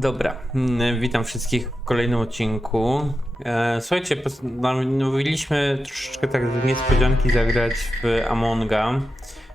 Dobra, mm, witam wszystkich w kolejnym odcinku. E, słuchajcie, postanowiliśmy troszeczkę tak z niespodzianki zagrać w Amonga.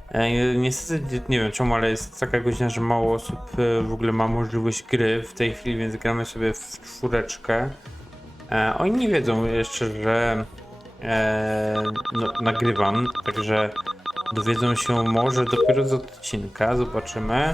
E, niestety, nie wiem czemu, ale jest taka godzina, że mało osób e, w ogóle ma możliwość gry w tej chwili, więc gramy sobie w czwóreczkę. Oni nie wiedzą jeszcze, że no, nagrywam, także dowiedzą się może dopiero z odcinka, zobaczymy.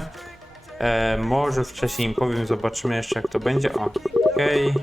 E, może wcześniej im powiem, zobaczymy jeszcze jak to będzie. O, okej.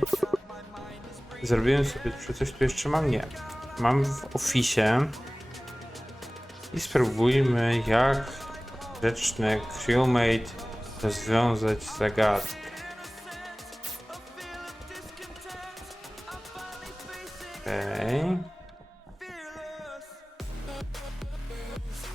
Zrobiłem sobie, czy coś tu jeszcze mam? Nie. Mam w ofisie. I spróbujmy jak grzeczny crewmate rozwiązać zagadkę. Okej.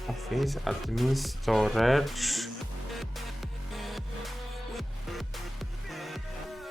Office, admin, storage.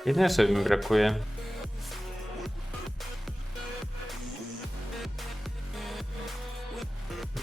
Jednej osoby mi brakuje.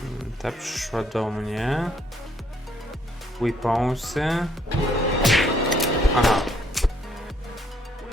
Mm, Ta przyszła do mnie. Weaponsy. Aha.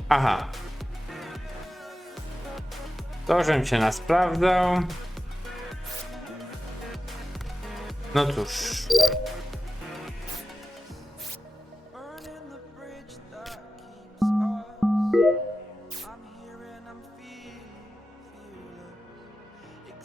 Aha. To, żebym się nasprawdzał. No cóż.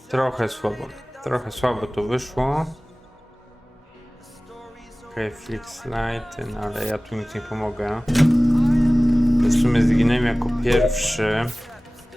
Trochę słabo. Trochę słabo to wyszło. Okej, okay, Flix Light, no ale ja tu nic nie pomogę. W sumie zginąłem jako pierwszy.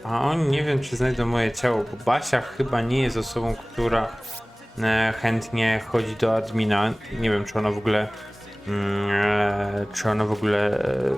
A oni nie wiem, czy znajdą moje ciało, bo Basia chyba nie jest osobą, która e, chętnie chodzi do admina. Nie wiem, czy ona w ogóle. Mm, e, czy ona w ogóle e,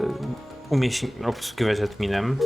umie się obsługiwać adminem.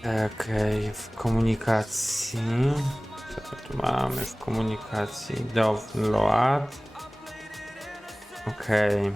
Okej, w komunikacji. Co tu mamy w komunikacji? Download. Okej.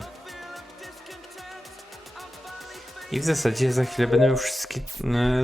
I w zasadzie za chwilę będą już wszystkie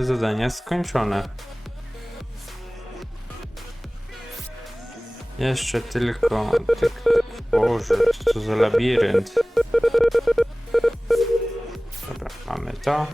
y, zadania skończone. Jeszcze tylko. Tyk. Boże, co za labirynt. Mamy to.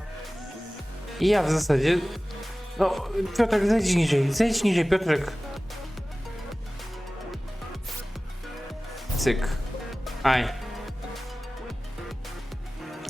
I ja w zasadzie. No, Piotrek, zejdź niżej, zejdź niżej, Piotrek. Cyk. Aj.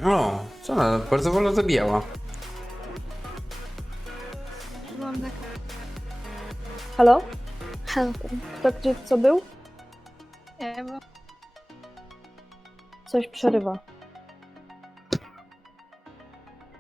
O, co ona bardzo wolno zabijała. Halo. Kto gdzie co był? Nie, bo Coś przerywa.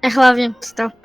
Ja chyba wiem kto to.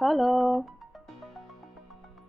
Halo?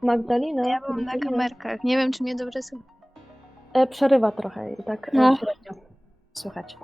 Magdalena? Ja byłam na Magdalena? kamerkach. Nie wiem, czy mnie dobrze słychać. E, przerywa trochę i tak No. e, średnio. Słychać.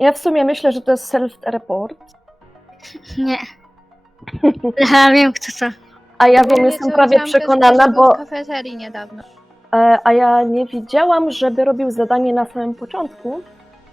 Ja w sumie myślę, że to jest self-report, Nie. Ja chyba wiem kto to. a ja wiem, jestem prawie przekonana, bo W kafeterii niedawno. e, a ja nie widziałam, żeby robił zadanie na samym początku.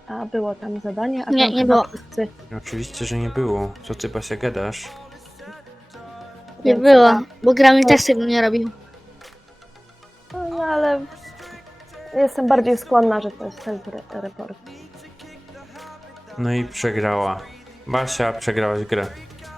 A było tam zadanie, a Nie, tam nie chyba było. wszyscy. Oczywiście, że nie było. Co ty Basia gadasz? Nie Więc- było, bo gramy też tego nie robił. No, ale jestem bardziej skłonna, że to jest self-report. No i przegrała. Basia, przegrałaś grę.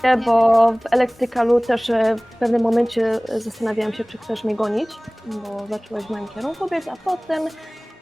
Nie, bo w Elektrykalu też e, w pewnym momencie e, zastanawiałam się, czy chcesz mnie gonić, bo zacząłeś w moim kierunku biec, a potem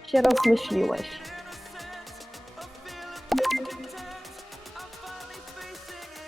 się rozmyśliłeś.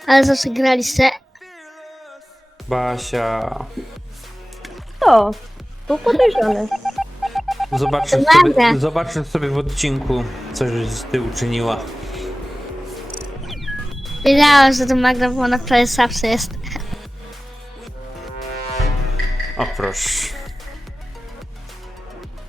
Ale zawsze graliście. Basia. To, był podejrzany. Zobaczysz Prawda. sobie, zobaczysz sobie w odcinku, co żeś ty uczyniła. Wiedziałam, że to Magda, bo ona prawie zawsze jest. O proszę.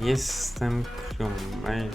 Jestem crewmate'em.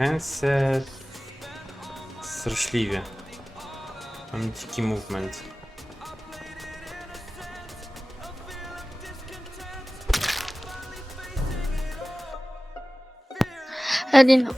Handset. Straszliwie. Mam dziki movement. Edin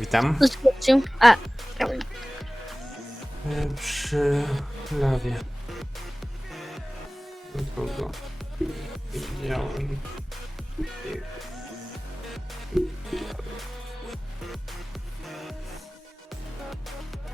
Witam. skrócił. A, E, Przy lawie. Nie widziałem.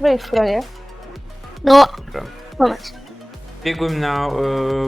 Której stronie? no, Dobra. Biegłem na e,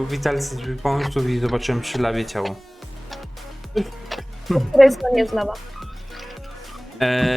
witalce drzwi pomysłów i zobaczyłem przy lawie ciało. W której stronie jest lawa? E,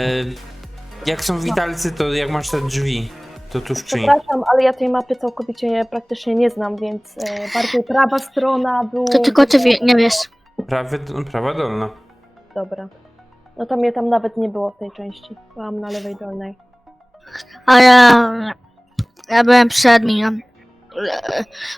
jak są witalcy, to jak masz te drzwi, to tuż przy nich. Przepraszam, ale ja tej mapy całkowicie nie, praktycznie nie znam, więc e, bardziej prawa strona był... To tylko ty wie, nie wiesz. Prawy, prawa dolna. Dobra. No to mnie tam nawet nie było w tej części. Byłam na lewej dolnej. A ja... Ja byłem przed adminem.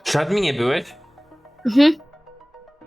Przy adminie byłeś? Mhm.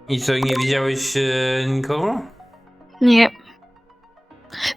I co, nie widziałeś e, nikogo? Nie.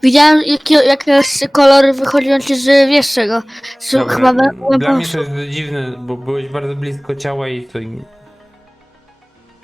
Widziałem jaki, jakieś kolory wychodzące z wiesz czego. Z, Dobra, chyba byłem Dla mnie to jest dziwne, bo byłeś bardzo blisko ciała i to...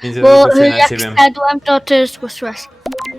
Więc ja Bo na jak ciebie. szedłem, to ty zgłosiłeś.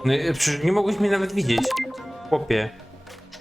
No, i przecież nie mogłeś mnie nawet widzieć. Chłopie.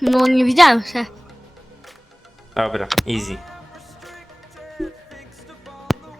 No nie widziałem się. Dobra, easy.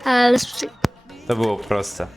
Ale To było proste.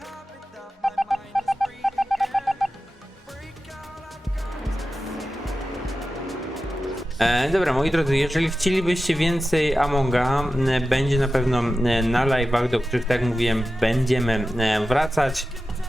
E, dobra, moi drodzy, jeżeli chcielibyście więcej Amonga, m, będzie na pewno m, na live'ach, do których, tak jak mówiłem, będziemy e, wracać.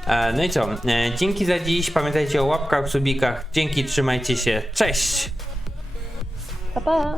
E, no i co, e, dzięki za dziś, pamiętajcie o łapkach, subikach, dzięki, trzymajcie się, cześć! Pa, pa!